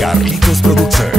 Carlitos Producer.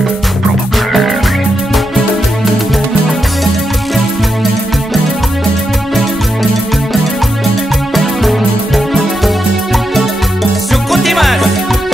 Sucutimas,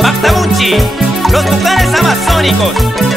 Bactabuchi, los tucanes amazónicos.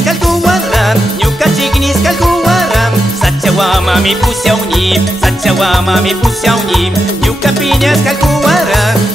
Kalkuwaram, nyuka chignis kalkuwaram Sachawama mi pusiauni, sachawama mi pusiauni Nyuka piñas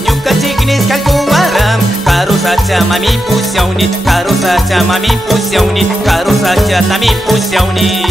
nyuka chignis kalkuwaram Karo sachama mi pusiauni, karo sachama mi pusiauni Karo sachata mi pusiauni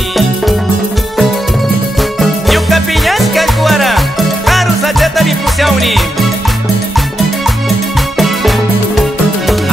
Nyuka piñas kalkuwaram, karo sachata mi pusiauni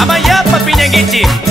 Amayapa pinyangichi Kagunat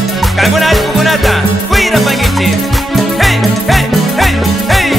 plata, fuera paquete. ¡Hey, hey, hey, hey!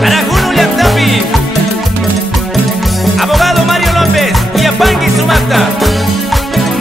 Para Juno Laptopi, abogado Mario López y a Pangui Sumata,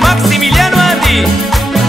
Maximiliano Andy,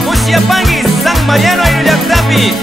Uchiapangui San Mariano y Laptopi.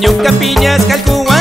Nunca piñas calcúa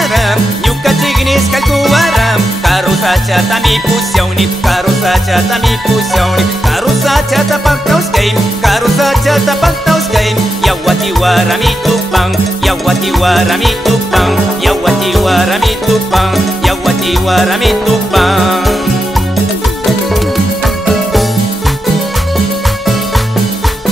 Karo sacha tami pusiauni Karo sacha tami pusiauni Karo sacha tapaktaus kaim Karo sacha tapaktaus kaim Yawati warami tupang Yawati warami tupang Yawati warami tupang Yawati warami tupang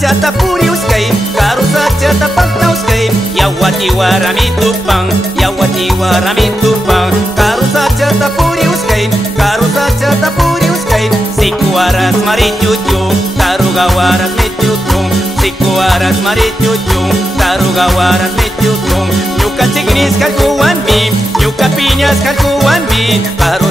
Atata puriuskay Karusachata pantauskay Yawati warami tupang Yawati warami tupang Karusachata puriuskay Karusachata puriuskay Sikuaras marityutyu Tarugawaras mityutum Sikuaras marityutyu Tarugawaras mityutum Nyukanchik niskalkuwanmi Siku aras maricucu, taruga waras mecucung Nyuka cignis kalkuan mi, nyuka piñas kalkuan mi Karo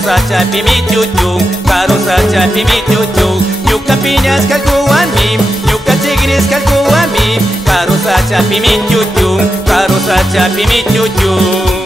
sacha pimi karo sacha pimi cucung Nyuka piñas kalkuan mi, nyuka cignis kalkuan mi Karo sacha pimi karo sacha pimi cucung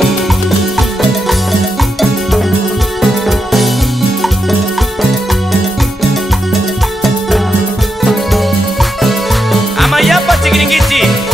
Amayapa Chigiringichi, Kangula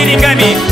Lady Gabby.